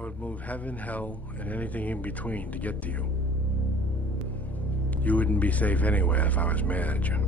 I would move heaven, hell, and anything in between to get to you. You wouldn't be safe anywhere if I was mad at you.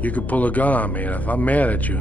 You could pull a gun on me, and if I'm mad at you,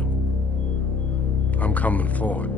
I'm coming forward.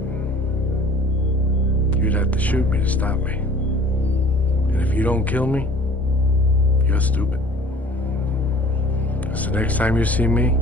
You'd have to shoot me to stop me. And if you don't kill me, you're stupid. So next time you see me,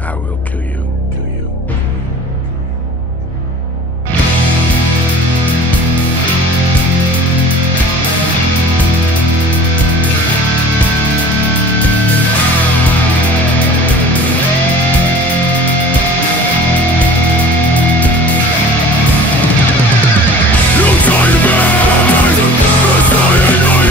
I will kill you.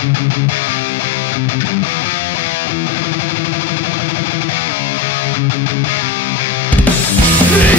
These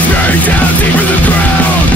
buried down deep in the ground.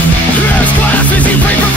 As glasses you pray for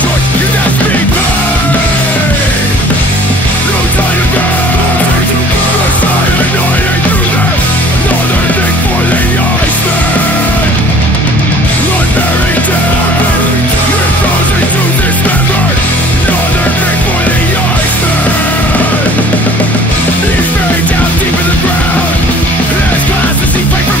he